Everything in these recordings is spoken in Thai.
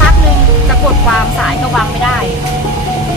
พักหนึ่งจะกดวามสายก็วางไม่ได้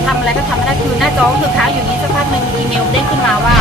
ทำอะไรก็ทำไม่ได้คือหน้าจอก็คือค้างอยู่นี้สักพักหนึ่งอีเมลเด้งขึ้นมาว่า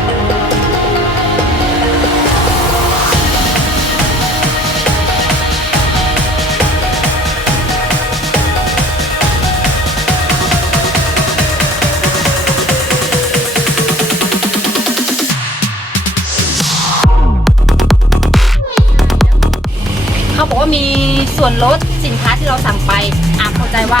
ส่วนลดสินค้าที่เราสั่งไปอะเข้าใจว่า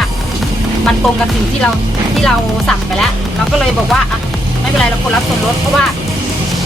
มันตรงกับสิ่งที่เราที่เราสั่งไปแล้ว เราก็เลยบอกว่าอะไม่เป็นไรเราคนรับส่วนลดเพราะว่า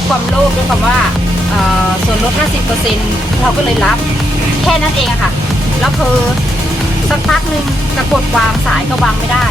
ความโลภด้วยกับว่าเอ่อส่วนลด 50%เราก็เลยรับแค่นั้นเองอะค่ะ แล้วคือสักพักหนึ่งจะกดวางสายก็วางไม่ได้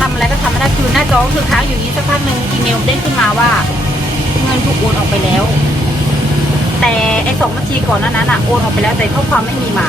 ทำอะไรก็ทำไม่ได้คือหน้าจอคือค้างอยู่นี้สักพักหนึ่งอีเมลเด้งขึ้นมาว่า เงินถูกโอนออกไปแล้ว แต่ไอ้สองนาทีก่อนหนานั้นอะโอนออกไปแล้วแต่ข้อความไม่มีมา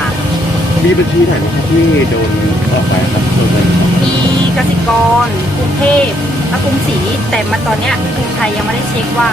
มีบัญชีไหนไหมครับที่โดนออกไปครับโดนไปครับมีกสิกรกรุงเทพและกรุงศรีแต่มาตอนเนี้ยกรุงไทยยังไม่ได้เช็คว่า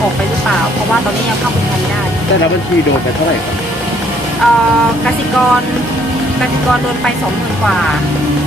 ออกไปหรือเปล่า เพราะว่าตอนนี้ยังเข้ากรุงไทยไม่ได้แต่ละบัญชีโดนไปเท่าไหร่ครับเอ่อกสิกรกสิกรโดนไปสองหมื่นกว่า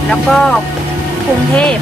แล้วก็กรุงเทพ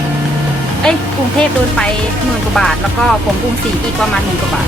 เอ้ยกรุงเทพโดนไปหมื่นกว่าบาท แล้วก็ผมกรุงศรีอีกประมาณหมื่นกว่าบาท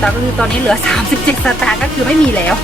แต่ก็คือตอนนี้เหลือ 37 สตางค์ก็คือไม่มีแล้ว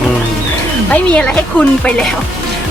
ไม่มีอะไรให้คุณไปแล้ว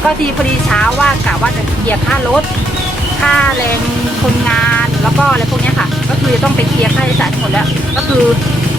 ก็ทีพอดีเช้าว่ากะว่าจะเคลียร์ค่ารถ ค่าแรงคนงานแล้วก็อะไรพวกเนี้ยค่ะ ก็คือจะต้องไปเคลียร์ค่าใช้จ่ายทั้งหมดแล้ว ก็คือ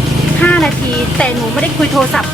5 นาทีแต่หนูไม่ได้คุยโทรศัพท์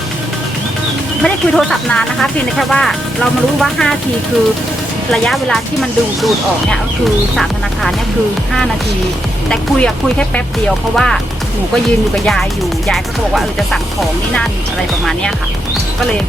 ไม่ได้คุยโทรศัพท์นานนะคะเพียงแต่แค่ว่าเรามารู้ว่า 5 นาทีคือระยะเวลาที่มันดูดดูดออกเนี่ยก็คือสามธนาคารเนี่ยคือ 5 นาที แต่คุยอะคุยแค่แป๊บเดียวเพราะว่า หนูก็ยืนอยู่กับยายอยู่ ยายก็บอกว่าเออจะสั่งของนี่นั่นอะไรประมาณเนี้ยค่ะ ก็เลย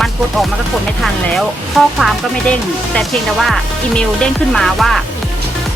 มันกดออกมันก็กดไม่ทันแล้ว ข้อความก็ไม่เด้ง แต่เพียงแต่ว่าอีเมลเด้งขึ้นมาว่า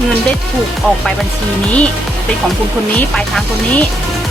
เงินได้ถูกออกไปบัญชีนี้ เป็นของคุณคนนี้ปลายทางคนนี้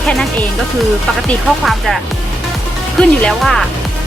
แค่นั้นเองก็คือปกติข้อความจะขึ้นอยู่แล้วว่า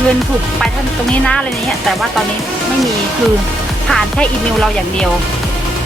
เงินถูกไปท่างตรงนี้นะอะไรเนี้ยแต่ว่าตอนนี้ไม่มีคือผ่านแค่อีเมลเราอย่างเดียว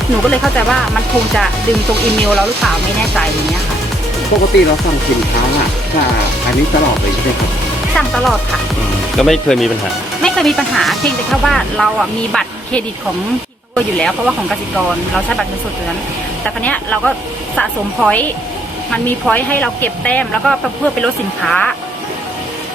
หนูก็เลยเข้าใจว่ามันคงจะดึงตรงอีเมลเราหรือเปล่าไม่แน่ใจอย่างเงี้ยค่ะ ปกติเราสั่งสินค้าอะจากอันนี้ตลอดเลยใช่ไหมครับสั่งตลอดค่ะ ก็ไม่เคยมีปัญหา ไม่เคยมีปัญหาเพียงแต่แค่ว่าเราอะมีบัตรเครดิตของตัวอยู่แล้วเพราะว่าของกสิกรเราใช้บัตรเงินสดอยู่นั้น แต่ครั้นี้ยเราก็สะสมพอยต์มันมีพอยต์ให้เราเก็บแต้มแล้วก็เพื่อไปลดสินค้า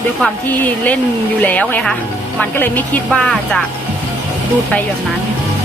ด้วยความที่เล่นอยู่แล้วไงคะมันก็เลยไม่คิดว่าจะดูดไปแบบนั้น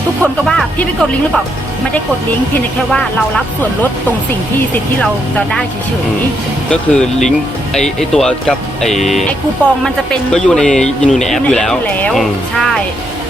ทุกคนก็ว่าพี่ไปกดลิงก์หรือเปล่า ไม่ได้กดลิงก์เพียงแต่แค่ว่าเรารับส่วนลดตรงสิ่งที่สิทธิ์ที่เราจะได้เฉอืยมก็คือลิงก์ไอไอตัวกับไอๆไอ้คูปองมันจะเป็นก็อยู่ในอยู่ในแอปอยู่แล้วอยู่แล้ว อืม ใช่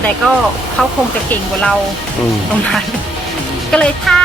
แต่ก็เขาคงจะเก่งกว่าเราอืม ตรงนั้น ก็เลยถ้า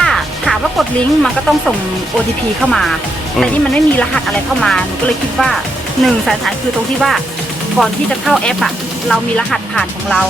ถามว่ากดลิงก์มันก็ต้องส่ง OTP เข้ามา อืม แต่นี่มันไม่มีรหัสอะไรเข้ามา หนูก็เลยคิดว่าหนึ่งสถานคือตรงที่ว่าก่อนที่จะเข้าแอปอะเรามีรหัสผ่านของเรา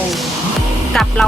กับเรา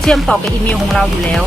เชื่อมต่อกับอีเมลของเราอยู่แล้ว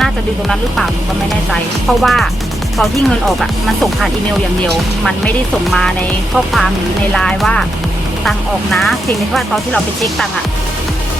น่าจะดูตรงนั้นหรือเปล่าหนูก็ไม่แน่ใจ เพราะว่าตอนที่เงินออกอะมันส่งผ่านอีเมลอย่างเดียว มันไม่ได้ส่งมาในข้อความหรือในไลน์ว่าตังออกนะเพียงแต่ว่าตอนที่เราไปเช็คตังค์อะ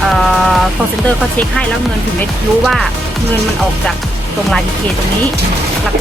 เอ่อ call center เขาเช็คให้แล้วเงินถึงได้รู้ว่าเงินมันออกจากตรงไลน์ดีเคตรงนี้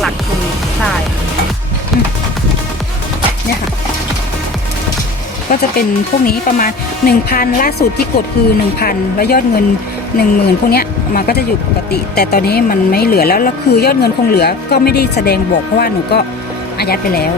หลักๆคือใช่เนี่ยค่ะก็จะเป็นพวกนี้ประมาณ 1,000 ล่าสุดที่กดคือ 1,000 แล้วยอดเงิน 10,000พวกเนี้ยมันก็จะอยู่ปกติ แต่ตอนนี้มันไม่เหลือแล้วแล้วคือยอดเงินคงเหลือก็ไม่ได้แสดงบอกเพราะว่าหนูก็อายัดไปแล้ว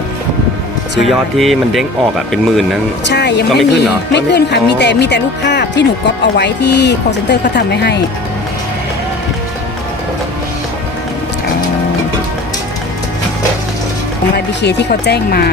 คือยอดที่มันเด้งออกอะเป็นหมื่นนั่นใช่ยังก็ไม่ไม่ขึ้มีนเหรอไม่ขึ้นค่ะอ๋อมีแต่มีแต่รูปภาพที่หนูก๊อปเอาไว้ที่ call center เขาทำไว้ให้เอ่อของไลน์บีเคที่เขาแจ้งมา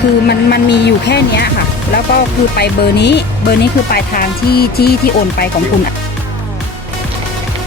คือมันมันมีอยู่แค่เนี้ยค่ะ แล้วก็คือไปเบอร์นี้ เบอร์นี้คือปลายทางที่ที่ที่โอนไปของคุณอะ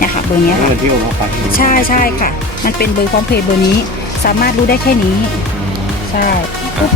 เนี่ยค่ะเบอร์เนี้ยค่ะ เงินที่โอนเข้าไปใช่ใช่ค่ะ มันเป็นเบอร์พร้อมเพย์เบอร์นี้ สามารถรู้ได้แค่นี้ ใช่ปุ๊บ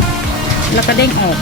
แล้วก็เด้งออก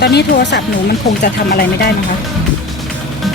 ตอนนี้โทรศัพท์หนูมันคงจะทำอะไรไม่ได้นะคะ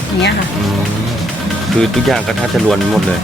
อย่างเงี้ยค่ะอืมคือทุกอย่างก็แทบจะรวนหมดเลย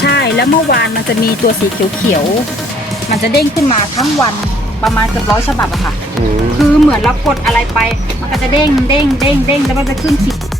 ใช่แล้วเมื่อวานมันจะมีตัวสีเขียวๆมันจะเด้งขึ้นมาทั้งวันประมาณเกือบร้อยฉบับอะค่ะอืมคือเหมือนเรากดอะไรไป มันก็จะเด้งเด้งเด้งเด้งแล้วมันจะขึ้นขีดเนี่ยค่ะ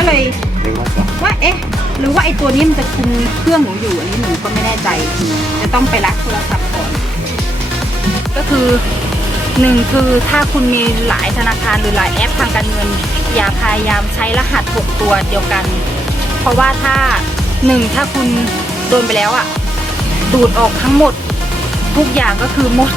ก็เลยว่าเอ๊ะ หรือว่าไอ้ตัวนี้มันจะคุมเครื่องหนูอยู่อันนี้หนูก็ไม่แน่ใจ จะต้องไปรักโทรศัพท์ก่อน ก็คือหนึ่งคือถ้าคุณมีหลายธนาคารหรือหลายแอปทางการเงิน อย่าพยายามใช้รหัสหกตัวเดียวกัน เพราะว่าถ้าหนึ่งถ้าคุณโดนไปแล้วอะดูดออกทั้งหมด ทุกอย่างก็คือหมด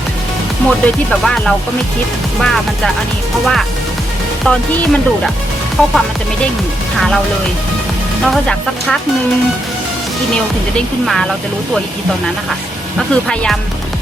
หมดโดยที่แบบว่าเราก็ไม่คิดว่ามันจะอันนี้ เพราะว่าตอนที่มันดูดอะ ข้อความมันจะไม่เด้งหาเราเลย นอกจากสักพักหนึ่งอีเมลถึงจะเด้งขึ้นมา เราจะรู้ตัวอีกทีตอนนั้นนะคะก็คือพยายาม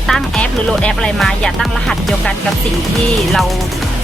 ตั้งแอปหรือโหลดแอปอะไรมา อย่าตั้งรหัสเดียวกันกับสิ่งที่เรา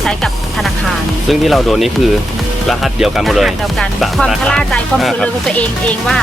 ใช้กับธนาคาร ซึ่งที่เราโดนนี่คือรหัสเดียวกันหมดเลยรหัสเดียวกันสามความธนาชคารล่าใจความอ่าสุดครัเลบยของตัวเองเองว่า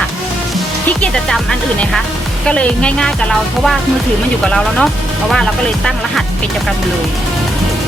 ที่เกียจจะจำอันอื่นนะคะก็เลยง่ายๆกับเราเพราะว่ามือถือมันอยู่กับเราแล้วเนาะเพราะว่าเราก็เลยตั้งรหัสเป็นเดียวกันหมดเลย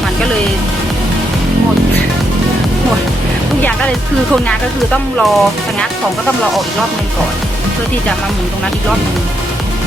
มันก็เลย คือคนงานก็คือต้องรอสงัดของก็ต้องรอออกอีกรอบนึงก่อน เพื่อที่จะมาหมุนตรงนั้นอีกรอบนึง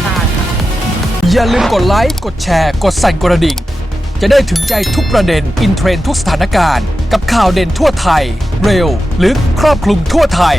ใช่ค่ะอย่าลืมกดไลค์กดแชร์ กดสั่นกระดิ่ง จะได้ถึงใจทุกประเด็นอินเทรนทุกสถานการณ์ กับข่าวเด่นทั่วไทย เร็ว ลึกครอบคลุมทั่วไทย